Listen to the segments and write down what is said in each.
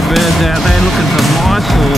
birds out uh, there looking for mice or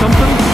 something.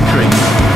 country.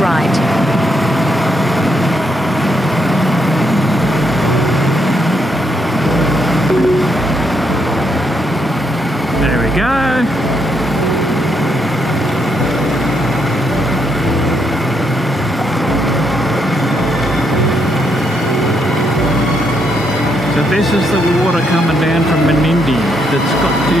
So this is the water coming down from Menindee that's got to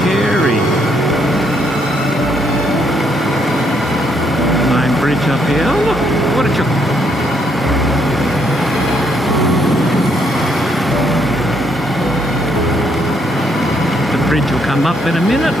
Carey. Main bridge up here. Oh look, what a chook. The bridge will come up in a minute.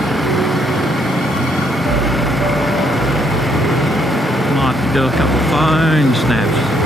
Might do a couple phone snaps.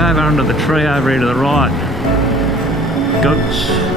Over under the tree over here to the right. Goats.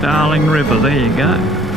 Darling River, there you go.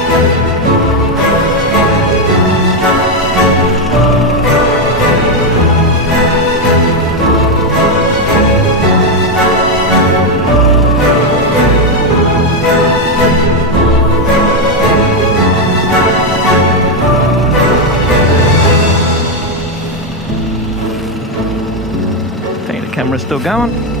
Still going.